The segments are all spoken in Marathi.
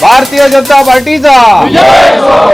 भारतीय जनता पार्टीचा.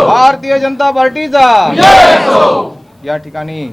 भारतीय जनता पार्टीचा. या ठिकाणी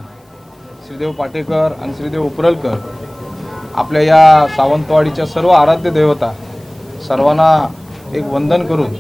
श्रीदेव पाटेकर आणि श्रीदेव उपरलकर आपल्या या सावंतवाडीच्या सर्व आराध्य देवता सर्वांना एक वंदन करून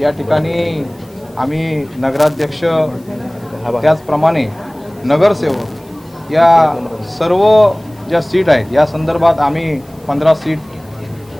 या ठिकाणी आम्ही नगराध्यक्ष त्याचप्रमाणे नगरसेवक या सर्व ज्या सीट आहेत या संदर्भात आम्ही पंधरा सीट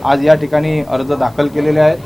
आज या ठिकाणी अर्ज दाखल केलेले आहेत.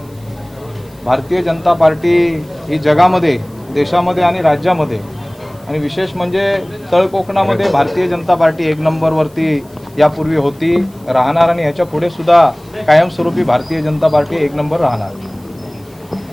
भारतीय जनता पार्टी ही जगामध्ये देशामध्ये आणि राज्यामध्ये आणि विशेष म्हणजे तळकोकणामध्ये भारतीय जनता पार्टी एक नंबरवरती यापूर्वी होती राहणार आणि ह्याच्या पुढे सुद्धा कायमस्वरूपी भारतीय जनता पार्टी एक नंबर राहणार.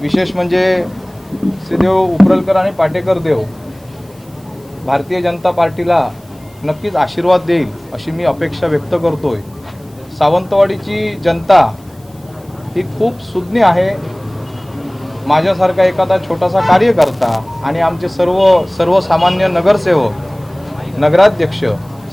विशेष म्हणजे श्रीदेव उपरलकर आणि पाटेकर देव भारतीय जनता पार्टीला नक्कीच आशीर्वाद देईल अशी मी अपेक्षा व्यक्त करतोय. सावंतवाडीची जनता ही खूप सुज्ञ आहे माझ्यासारखा एखादा छोटासा कार्यकर्ता आणि आमचे सर्व सर्वसामान्य नगरसेवक नगराध्यक्ष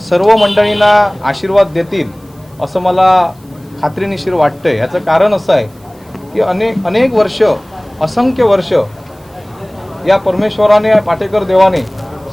सर्व मंडळींना आशीर्वाद देतील असं मला खात्रीनिशीर वाटतंय. याचं कारण असं आहे की अनेक अनेक वर्ष असंख्य वर्ष या परमेश्वराने पाटेकर देवाने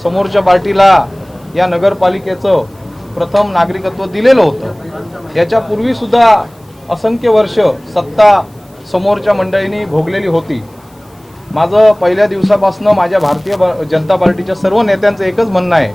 समोरच्या पार्टीला या नगरपालिकेचं प्रथम नागरिकत्व दिलेलं होतं. याच्यापूर्वीसुद्धा असंख्य वर्ष सत्ता समोरच्या मंडळींनी भोगलेली होती. माझं पहिल्या दिवसापासून माझ्या भारतीय जनता पार्टीच्या सर्व नेत्यांचं एकच म्हणणं आहे.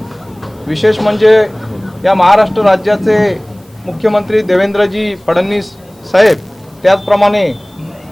विशेष म्हणजे या महाराष्ट्र राज्याचे मुख्यमंत्री देवेंद्रजी फडणवीस साहेब त्याचप्रमाणे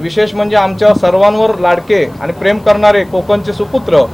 विशेष म्हणजे आमच्या सर्वांवर लाडके आणि प्रेम करणारे कोकणचे सुपुत्र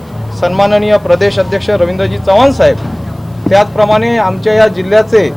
सन्माननीय प्रदेश अध्यक्ष रवींद्रजी चव्हाण साहेब त्याचप्रमाणे आमच्या या जिल्ह्याचे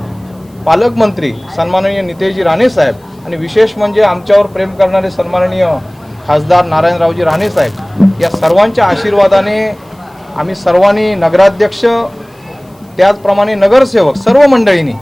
पालकमंत्री सन्माननीय नितेशजी राणे साहेब आणि विशेष म्हणजे आमच्यावर प्रेम करणारे सन्माननीय खासदार नारायणरावजी राणे साहेब या सर्वांच्या आशीर्वादाने आम्ही सर्वांनी नगराध्यक्ष त्याचप्रमाणे नगरसेवक सर्व मंडळींनी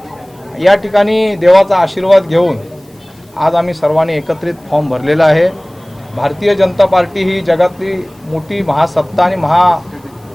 या ठिकाणी देवाचा आशीर्वाद घेऊन आज आम्ही सर्वांनी एकत्रित फॉर्म भरलेला आहे. भारतीय जनता पार्टी ही जगातली मोठी महासत्ता आणि महा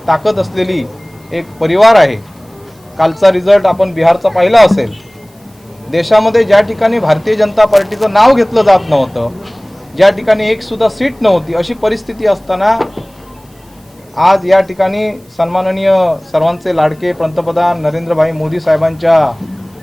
ताकद असलेली एक परिवार आहे. कालचा रिझल्ट आपण बिहारचा पाहिला असेल देशामध्ये ज्या ठिकाणी भारतीय जनता पार्टीचं नाव घेतलं जात नव्हतं ज्या ठिकाणी एक सुद्धा सीट नव्हती अशी परिस्थिती असताना आज या ठिकाणी सन्माननीय सर्वांचे लाडके पंतप्रधान नरेंद्रभाई मोदी साहेबांच्या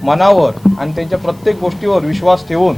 मनावर आणि त्यांच्या प्रत्येक गोष्टीवर विश्वास ठेवून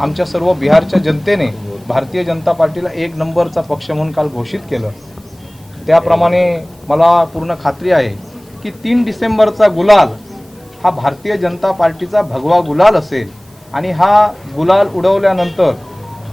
आमच्या सर्व बिहारच्या जनतेने भारतीय जनता पार्टीला एक नंबरचा पक्ष म्हणून काल घोषित केलं. त्याप्रमाणे मला पूर्ण खात्री आहे की तीन डिसेंबरचा गुलाल हा भारतीय जनता पार्टीचा भगवा गुलाल असेल आणि हा गुलाल उडवल्यानंतर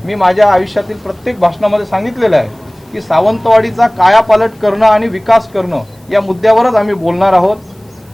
मी माझ्या आयुष्यातील प्रत्येक भाषणामध्ये सांगितलेलं आहे की सावंतवाडीचा कायापालट करणं आणि विकास करणं या मुद्द्यावरच आम्ही बोलणार आहोत.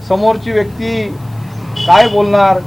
समोरची व्यक्ती काय बोलणार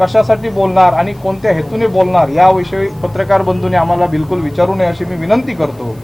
कशासाठी बोलणार आणि कोणत्या हेतूने बोलणार याविषयी पत्रकार बंधूंनी आम्हाला बिलकुल विचारू नये अशी मी विनंती करतो.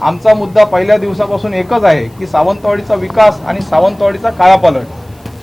आमचा मुद्दा पहिल्या दिवसापासून एकच आहे की सावंतवाडीचा विकास आणि सावंतवाडीचा कायापालट.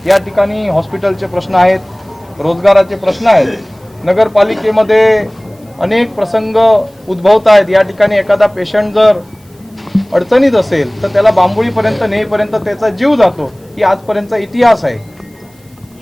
या ठिकाणी हॉस्पिटलचे प्रश्न आहेत रोजगाराचे प्रश्न आहेत. नगरपालिकेमध्ये अनेक प्रसंग उद्भवत आहेत. या ठिकाणी एखादा पेशंट जर अडचणीत असेल तर त्याला बांबोळीपर्यंत नेईपर्यंत त्याचा जीव जातो ही आजपर्यंतचा इतिहास आहे.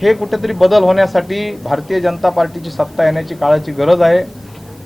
हे कुठेतरी बदल होण्यासाठी भारतीय जनता पार्टीची सत्ता येण्याची काळाची गरज आहे.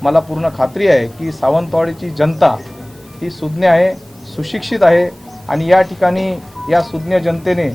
मला पूर्ण खात्री आहे की सावंतवाडीची जनता ही सुज्ञ आहे सुशिक्षित आहे आणि या ठिकाणी या सुज्ञ जनतेने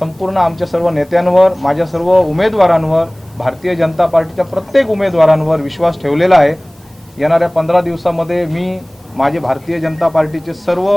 संपूर्ण आमच्या सर्व नेत्यांवर माझ्या सर्व उमेदवारांवर भारतीय जनता पार्टीच्या प्रत्येक उमेदवारांवर विश्वास ठेवलेला आहे. येणाऱ्या पंधरा दिवसामध्ये मी माझे भारतीय जनता पार्टीचे सर्व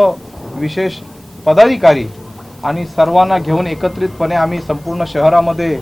विशेष पदाधिकारी आणि सर्वांना घेऊन एकत्रितपणे आम्ही संपूर्ण शहरामध्ये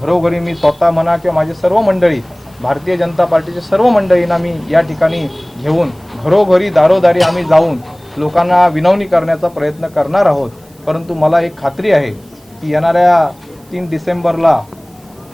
घरोघरी मी स्वतः म्हणा किंवा माझे सर्व मंडळी भारतीय जनता पार्टीचे सर्व मंडळींना मी या ठिकाणी घेऊन घरोघरी दारोदारी आम्ही जाऊन लोकांना विनवणी करण्याचा प्रयत्न करणार आहोत. परंतु मला एक खात्री आहे की येणाऱ्या तीन डिसेंबरला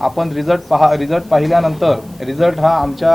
आपण रिझल्ट पहा रिझल्ट पाहिल्यानंतर रिझल्ट हा आमच्या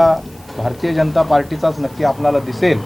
भारतीय जनता पार्टीचाच नक्की आपल्याला दिसेल.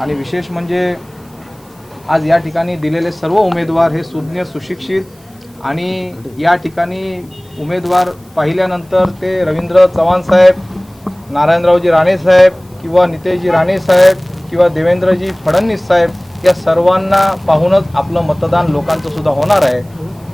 आणि विशेष म्हणजे आज या ठिकाणी दिलेले सर्व उमेदवार हे सुज्ञ सुशिक्षित आणि या ठिकाणी उमेदवार पाहिल्यानंतर ते रवींद्र चव्हाण साहेब नारायणरावजी राणे साहेब किंवा नितेशजी राणे साहेब किंवा देवेंद्रजी फडणवीस साहेब या सर्वांना पाहूनच आपलं मतदान लोकांचं सुद्धा होणार आहे.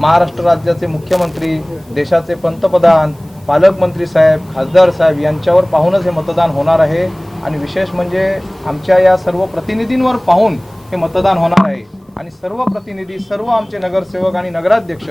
महाराष्ट्र राज्याचे मुख्यमंत्री देशाचे पंतप्रधान पालकमंत्री साहेब खासदार साहेब यांच्यावर पाहूनच हे मतदान होणार आहे. आणि विशेष म्हणजे आमच्या या सर्व प्रतिनिधींवर पाहून हे मतदान होणार आहे. आणि सर्व प्रतिनिधी सर्व आमचे नगरसेवक आणि नगराध्यक्ष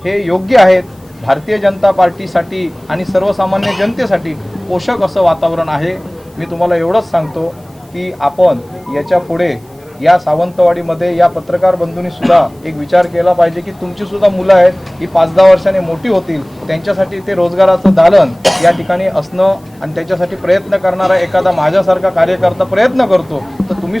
हे योग्य आहेत. भारतीय जनता पार्टीसाठी आणि सर्वसामान्य जनतेसाठी पोषक असं वातावरण आहे. मी तुम्हाला एवढंच सांगतो की आपण याच्यापुढे या सावंतवाडीमध्ये या पत्रकार बंधूंनी सुद्धा एक विचार केला पाहिजे की तुमची सुद्धा मुलं आहेत ही पाच दहा वर्षांनी मोठी होतील त्यांच्यासाठी ते रोजगाराचं दालन या ठिकाणी असणं आणि त्याच्यासाठी प्रयत्न करणारा एखादा माझ्यासारखा कार्यकर्ता प्रयत्न करतो तर तुम्ही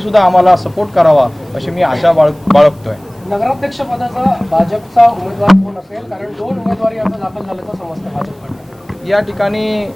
सुद्धा आम्हाला सपोर्ट करावा अशी मी आशा बाळ बाळगतोय. नगराध्यक्ष पदाचा भाजपचा उमेदवार कोण असेल? कारण दोन उमेदवारी आता दाखल झाल्याचं समजतं भाजपकडनं या ठिकाणी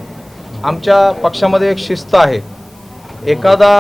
आमच्या पक्षामध्ये एक शिस्त आहे. एखादा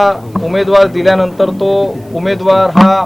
उमेदवार दिल्यानंतर तो उमेदवार हा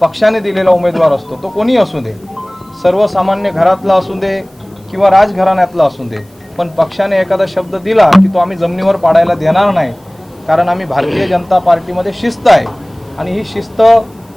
पक्षाने दिलेला उमेदवार असतो तो कोणी असू दे. सर्वसामान्य घरातला असू दे किंवा राजघराण्यातला असू दे. पण पक्षाने एखादा शब्द दिला की तो आम्ही जमिनीवर पाडायला देणार नाही कारण आम्ही भारतीय जनता पार्टीमध्ये शिस्त आहे. आणि ही शिस्त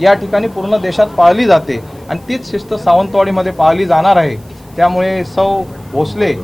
या ठिकाणी पूर्ण देशात पाळली जाते. आणि तीच शिस्त सावंतवाडीमध्ये पाळली जाणार आहे. त्यामुळे सौ भोसले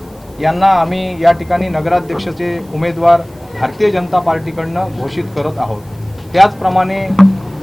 यांना आम्ही या ठिकाणी नगराध्यक्षाचे उमेदवार भारतीय जनता पार्टीकडनं घोषित करत आहोत. त्याचप्रमाणे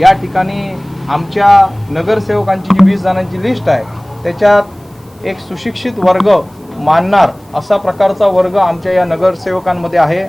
या ठिकाणी आमच्या नगरसेवकांची जी वीस जणांची लिस्ट आहे त्याच्यात एक सुशिक्षित वर्ग मानणार असा प्रकारचा वर्ग आमच्या या नगरसेवकांमध्ये आहे.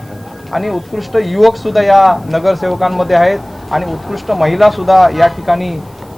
आणि उत्कृष्ट युवकसुद्धा या नगरसेवकांमध्ये आहेत आणि उत्कृष्ट महिलासुद्धा या ठिकाणी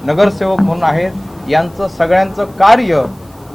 नगरसेवक म्हणून आहेत. यांचं सगळ्यांचं कार्य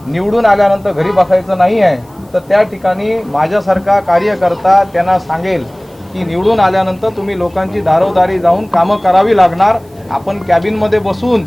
निवडून आल्यानंतर घरी बसायचं नाही आहे तर त्या ठिकाणी माझ्यासारखा कार्यकर्ता त्यांना सांगेल की निवडून आल्यानंतर तुम्ही लोकांची दारोदारी जाऊन कामं करावी लागणार. आपण कॅबिनमध्ये बसून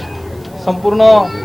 संपूर्ण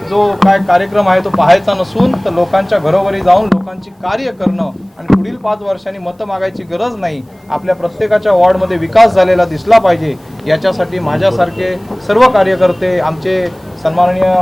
जो काय कार्यक्रम आहे तो पाहायचा नसून तर लोकांच्या घरोघरी जाऊन लोकांची कार्य करणं आणि पुढील पाच वर्षांनी मतं मागायची गरज नाही. आपल्या प्रत्येकाच्या वॉर्डमध्ये विकास झालेला दिसला पाहिजे. याच्यासाठी माझ्यासारखे सर्व कार्यकर्ते आमचे सन्माननीय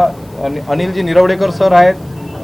अनि- अनिलजी निरवडेकर सर आहेत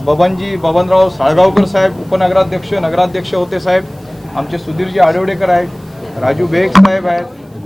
बबनजी बबनराव साळगावकर साहेब उपनगराध्यक्ष नगराध्यक्ष होते साहेब. आमचे सुधीरजी आडवडेकर आहेत राजू बेग साहेब आहेत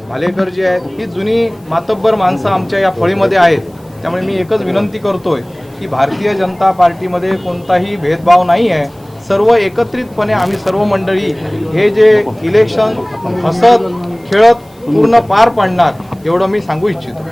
भालेकरजी आहेत. ही जुनी मातब्बर माणसं आमच्या या फळीमध्ये आहेत. त्यामुळे मी एकच विनंती करतोय की भारतीय जनता पार्टीमध्ये कोणताही भेदभाव नाही आहे. सर्व एकत्रितपणे आम्ही सर्व मंडळी हे जे इलेक्शन हसत खेळत पूर्ण पार पाडणार एवढं मी सांगू इच्छितो.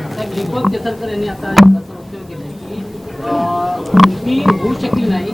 साहेब होऊ शकली नाही.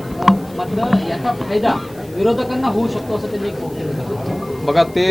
मात्र याचा फायदा विरोधकांना होऊ शकतो असं त्यांनी एक बघा ते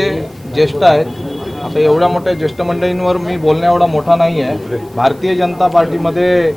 ज्येष्ठ आहेत. आता एवढ्या मोठ्या ज्येष्ठ मंडळींवर मी बोलण्या एवढा मोठा नाही आहे. भारतीय जनता पार्टीमध्ये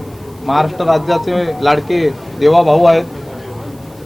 महाराष्ट्र राज्याचे लाडके देवाभाऊ आहेत.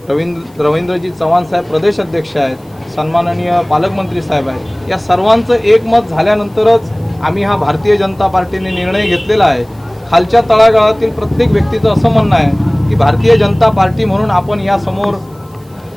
रवींद्र रवींद्रजी चव्हाण साहेब प्रदेश अध्यक्ष आहेत. सन्माननीय पालकमंत्री साहेब आहेत. या सर्वांचं एकमत झाल्यानंतरच आम्ही हा भारतीय जनता पार्टीने निर्णय घेतलेला आहे. खालच्या तळागाळातील प्रत्येक व्यक्तीचं असं म्हणणं आहे की भारतीय जनता पार्टी म्हणून आपण यासमोर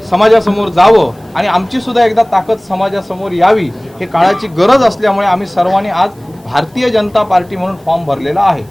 समाजासमोर जावं आणि आमची सुद्धा एकदा ताकद समाजासमोर यावी हे काळाची गरज असल्यामुळे आम्ही सर्वांनी आज भारतीय जनता पार्टी म्हणून फॉर्म भरलेला आहे.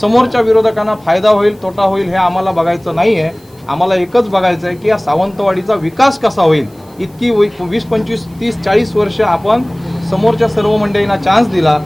समोरच्या विरोधकांना फायदा होईल तोटा होईल हे आम्हाला बघायचं नाही आहे आम्हाला एकच बघायचं आहे की या सावंतवाडीचा विकास कसा होईल? इतकी वी- वीस पंचवीस तीस चाळीस वर्ष आपण समोरच्या सर्व मंडळींना चान्स दिला.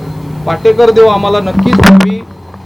पाटेकर देव आम्हाला नक्कीच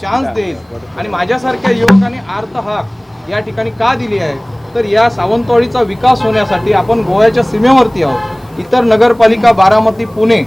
चान्स देईल. आणि माझ्यासारख्या युवकांनी आर्त हाक या ठिकाणी का दिली आहे? तर या सावंतवाडीचा विकास होण्यासाठी आपण गोव्याच्या सीमेवरती आहोत. इतर नगरपालिका बारामती पुणे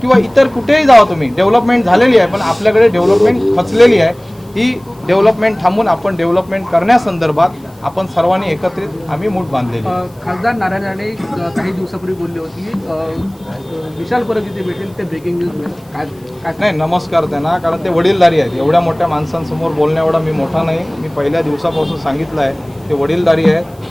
किंवा इतर कुठेही जावा तुम्ही. डेव्हलपमेंट झालेली आहे पण आपल्याकडे डेव्हलपमेंट खचलेली आहे. ही डेव्हलपमेंट थांबून आपण डेव्हलपमेंट करण्यासंदर्भात आपण सर्वांनी एकत्रित आम्ही मूठ बांधलेली खासदार नारायण राणे काही दिवसापूर्वी बोलले होते विशाल परब जिथे भेटेल ते ब्रेकिंग न्यूज मिळेल. काय काय नाही नमस्कार त्यांना कारण ते वडीलधारी आहेत. एवढ्या मोठ्या माणसांसमोर बोलण्या एवढा मी मोठा नाही. मी पहिल्या दिवसापासून सांगितलं आहे ते वडीलधारी आहेत.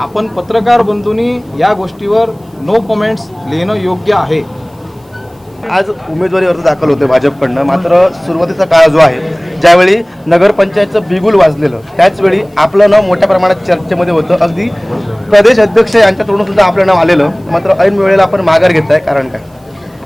आपण पत्रकार बंधूंनी या गोष्टीवर नो कमेंट्स लिहिणं योग्य आहे. आज उमेदवारी अर्ज दाखल होते भाजपकडनं. मात्र सुरुवातीचा काळ जो आहे ज्यावेळी नगरपंचायतचं बिगुल वाजलेलं त्याचवेळी आपलं नाव मोठ्या प्रमाणात चर्चेमध्ये होतं. अगदी प्रदेश अध्यक्ष यांच्या तोंडून सुद्धा आपलं नाव आलेलं. मात्र ऐन वेळेला आपण माघार घेताय कारण काय?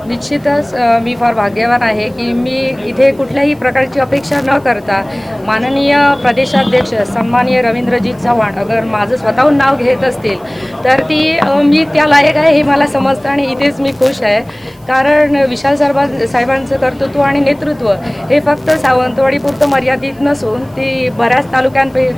निश्चितच मी फार भाग्यवान आहे की मी इथे कुठल्याही प्रकारची अपेक्षा न करता माननीय प्रदेशाध्यक्ष सन्माननीय रवींद्रजी चव्हाण अगर माझं स्वतःहून नाव घेत असतील तर ती मी त्या लायक आहे हे मला समजतं आणि इथेच मी खुश आहे. कारण विशाल सरबा साहेबांचं कर्तृत्व आणि नेतृत्व हे फक्त सावंतवाडीपुरतं मर्यादित नसून ती बऱ्याच तालुक्यांपै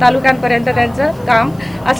तालुक्यांपर्यंत त्यांचं काम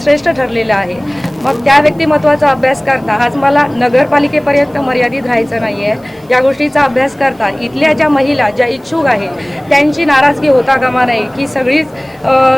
श्रेष्ठ ठरलेलं आहे. मग त्या व्यक्तिमत्वाचा अभ्यास करता आज मला नगरपालिकेपर्यंत मर्यादित राहायचं नाही आहे या गोष्टीचा अभ्यास करता इथल्या ज्या महिला ज्या इच्छुक आहेत त्यांची नाराजगी होता कामा नाही की सगळीच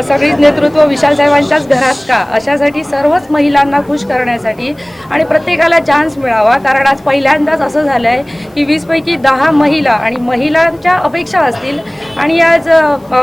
सगळीच नेतृत्व विशाल साहेबांच्याच घरात का? अशासाठी सर्वच महिलांना खुश करण्यासाठी आणि प्रत्येकाला चान्स मिळावा. कारण आज पहिल्यांदा पहिल्यांदाच असं झालं आहे की वीसपैकी दहा महिला आणि महिलांच्या अपेक्षा असतील आणि आज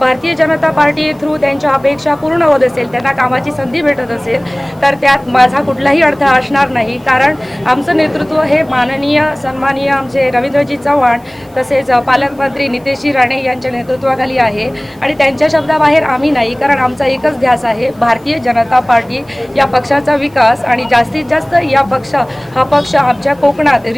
भारतीय जनता पार्टी थ्रू त्यांच्या अपेक्षा पूर्ण होत असेल त्यांना कामाची संधी भेटत असेल तर त्यात माझा कुठलाही अर्थ असणार नाही. कारण आमचं नेतृत्व हे माननीय सन्माननीय आमचे रवींद्रजी चव्हाण तसेच पालकमंत्री नितेशजी राणे यांच्या नेतृत्वाखाली आहे. आणि त्यांच्या शब्दाबाहेर आम्ही नाही कारण आमचा एकच ध्यास आहे भारतीय जनता पार्टी या पक्षाचा विकास आणि जास्तीत जास्त या पक्ष हा पक्ष आमच्या कोकणात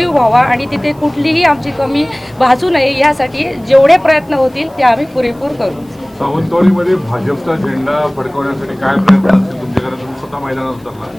रिझीव व्हावा आणि तिथे कुठलीही आमची कमी भासू नये यासाठी जेवढे प्रयत्न होतील ते आम्ही पुरेपूर करू. सावंतवाडीमध्ये भाजपचा झेंडा फडकवण्यासाठी काय प्रयत्न असतील तुमच्याकडे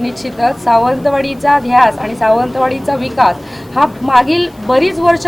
निश्चितच सावंतवाडीचा ध्यास आणि सावंतवाडीचा विकास हा मागील बरीच वर्ष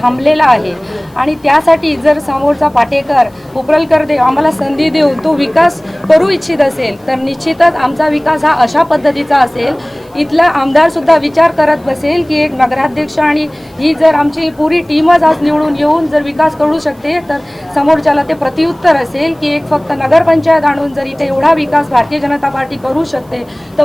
थांबलेला आहे. आणि त्यासाठी जर समोरचा पाटेकर उपरलकर देव आम्हाला संधी देऊन तो विकास करू इच्छित असेल तर निश्चितच आमचा विकास हा अशा पद्धतीचा असेल इथला आमदारसुद्धा विचार करत बसेल की एक नगराध्यक्ष आणि ही जर आमची पुरी टीमच आज निवडून येऊन जर विकास करू शकते तर समोरच्याला ते प्रतिउत्तर असेल की एक फक्त नगरपंचायत आणून जर इथे एवढा विकास भारतीय जनता पार्टी करू शकते तर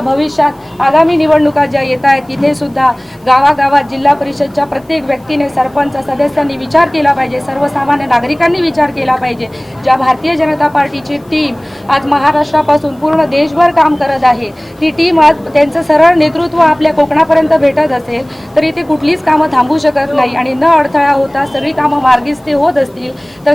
भविष्यात आगामी निवडणुका ज्या येत आहेत तिथे सुद्धा गावागावात जिल्हा परिषदच्या प्रत्येक व्यक्तीने सरपंच सदस्यांनी विचार केला पाहिजे सर्वसामान्य नागरिकांनी विचार केला पाहिजे. ज्या भारतीय जनता पार्टीची टीम आज महाराष्ट्रापासून पूर्ण देशभर काम करत आहे ती टीम आज त्यांचं सरळ नेतृत्व आपल्या कोकणापर्यंत भेटत असेल तर इथे कुठलीच कामं थांबू शकत नाही आणि न अडथळा होता सगळी कामं मार्गिस्ते होत असतील तर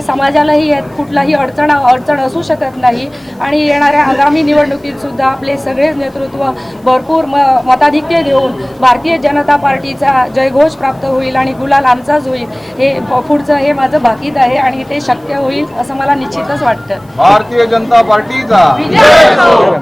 समाजालाही यात कुठलाही अडचण अडचण असू शकत नाही. आणि येणाऱ्या आगामी निवडणुकीत सुद्धा आपले सगळे नेतृत्व भरपूर म मताधिक्य घेऊन भारतीय जनता पार्टीचा जयघोष प्राप्त होईल आणि गुलाल आमचाच होईल. हे पुढचं हे माझं भाकीत आहे आणि ते शक्य होईल असं मला निश्चितच वाटतं. भारतीय जनता पार्टीचा.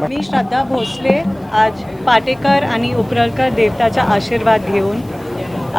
मी श्रद्धा भोसले आज पाटेकर आणि उपरळकर देवताचा आशीर्वाद घेऊन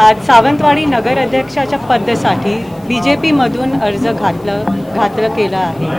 आज सावंतवाडी नगर अध्यक्षाच्या पदासाठी बी जे पीमधून अर्ज घातलं घातलं केलं आहे.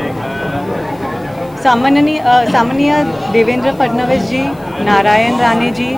सामान्य सामान्य देवेंद्र फडणवीसजी नारायण राणेजी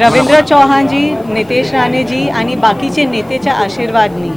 रवींद्र चौहानजी नितेश राणेजी आणि बाकीचे नेतेच्या आशीर्वादनी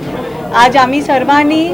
आज आम्ही सर्वांनी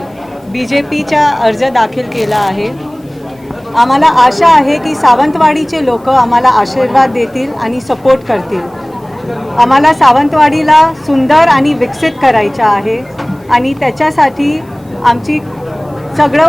बी जे पीचा अर्ज दाखल केला आहे. आम्हाला आशा आहे की सावंतवाडीचे लोक आम्हाला आशीर्वाद देतील आणि सपोर्ट करतील. आम्हाला सावंतवाडीला सुंदर आणि विकसित करायचं आहे आणि त्याच्यासाठी आमची सगळं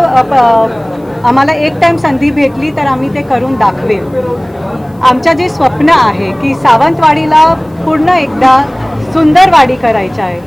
आम्हाला एक टाईम संधी भेटली तर आम्ही ते करून दाखवेल. आमचं जे स्वप्न आहे की सावंतवाडीला पूर्ण एकदा सुंदर वाडी करायचं आहे.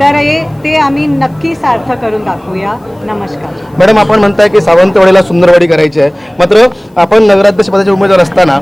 तर हे ते आम्ही नक्की सार्थ करून दाखवूया. नमस्कार. मॅडम आपण म्हणताय की सावंतवाडीला सुंदरवाडी करायची आहे. मात्र आपण नगराध्यक्ष पदाचे उमेदवार असताना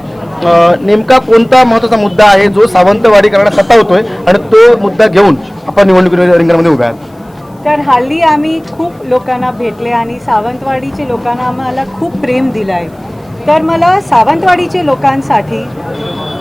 नेमका कोणता महत्त्वाचा मुद्दा आहे जो सावंतवाडी करण्यात सतावतोय आणि तो मुद्दा घेऊन आपण निवडणूक रिंगणामध्ये उभ्या आहात? तर हल्ली आम्ही खूप लोकांना भेटले आणि सावंतवाडीचे लोकांना आम्हाला खूप प्रेम दिलं आहे तर मला सावंतवाडीचे लोकांसाठी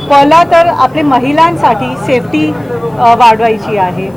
पहिला तर आपले महिलांसाठी सेफ्टी वाढवायची आहे.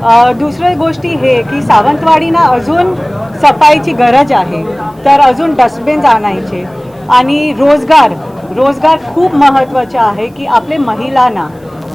दुसरं गोष्टी हे की सावंतवाडीना अजून सफाईची गरज आहे. तर अजून डस्टबिन्स आणायचे. आणि रोजगार रोजगार खूप महत्त्वाचा आहे की आपले महिलांना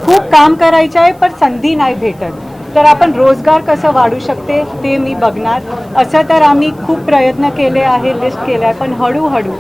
खूप काम करायचं आहे पण संधी नाही भेटत. तर आपण रोजगार कसं वाढू शकते ते मी बघणार. असं तर आम्ही खूप प्रयत्न केले आहे लिस्ट केलं आहे पण हळूहळू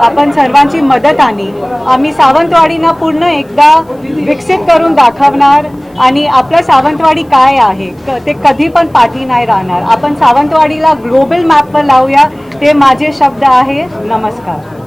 आपण सर्वांची मदत आणि आम्ही सावंतवाडीना पूर्ण एकदा विकसित करून दाखवणार आणि आपलं सावंतवाडी काय आहे क ते कधी पण पाठी नाही राहणार. आपण सावंतवाडीला ग्लोबल मॅपवर लावूया ते माझे शब्द आहे. नमस्कार.